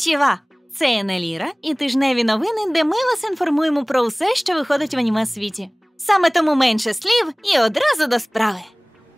Конічіва! Це Енеліра і тижневі новини, де ми вас інформуємо про все, що виходить в аніме світі. Саме тому менше слів і одразу до справи.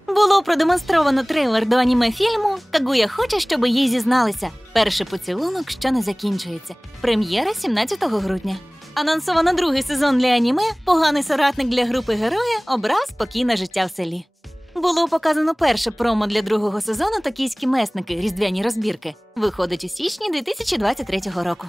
Було продемонстровано трейлер до аніме фільму Кагуя хоче, щоб їй зізналися. Перший поцілунок, що не закінчується. Прем'єра 17 грудня. Анонсовано другий сезон для аніме. Поганий соратник для групи героя обрав спокійне життя в селі. Було показано перше промо для другого сезону Токійські месники різдвяні розбірки. Виходить у січні 2023 року.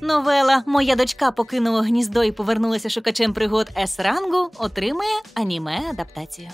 Новела Моя дочка покинула гніздо і повернулася шукачем пригод C рангу отримає аніме адаптацію.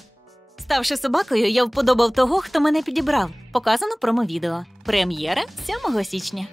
Ставши собакою, я вподобав того, хто мене підібрав. Показано промо-відео. Прем'єра 7 січня.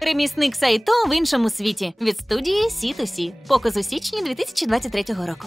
Ремісник Сайто в іншому світі від студії C2C. Показ у січні 2023 року.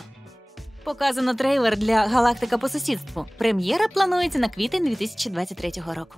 Показано трейлер для Галактика по сусідству. Прем'єра планується на квітень 2023 року.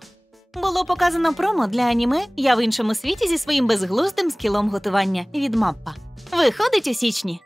Було показано промо для аніме Я в іншому світі зі своїм безглуздим скілом готування від MAPPA. Виходить у січні.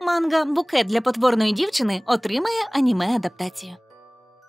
Манга Букет для потворної дівчини отримає аніме адаптацію.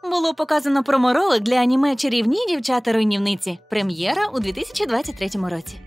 Було показано проморолик для аніме Чарівні дівчата-руйнівниці. Прем'єра у 2023 році.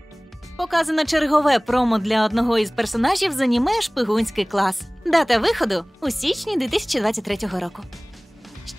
Показано чергове промо для одного із персонажів з аніме Шпигунський клас. Дата виходу у січні 2023 року.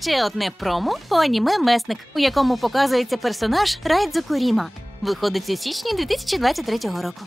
Ще одне промо по аніме Месник, у якому показується персонаж Райдзо Куріма. Виходить у січні 2023 року.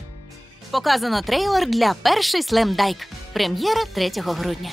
Показано трейлер для перший Слем Дайк. Прем'єра 3 грудня.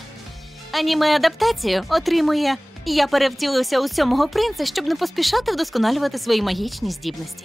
Аніме адаптацію отримує Я перевтілився у сьомого принца, щоб не поспішати вдосконалювати свої магічні здібності.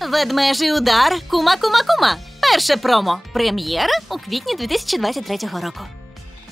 Ведмежий удар Кума Кума Кума. Перше промо. Прем'єра у квітні 2023 року.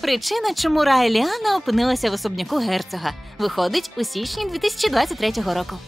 Причина, чому Рая Ліана опинилася в особняку герцога, виходить у січні 2023 року.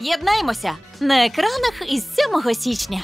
Єднаймося на екранах із 7 січня.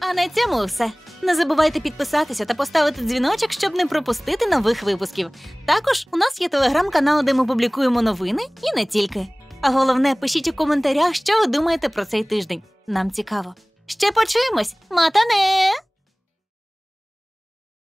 А на цьому все. Не забувайте підписатися та поставити дзвіночок, щоб не пропустити нових випусків. Також у нас є телеграм-канал, де ми публікуємо новини і не тільки. А головне, пишіть у коментарях, що ви думаєте про цей тиждень. Нам цікаво. Ще почуємось, матане!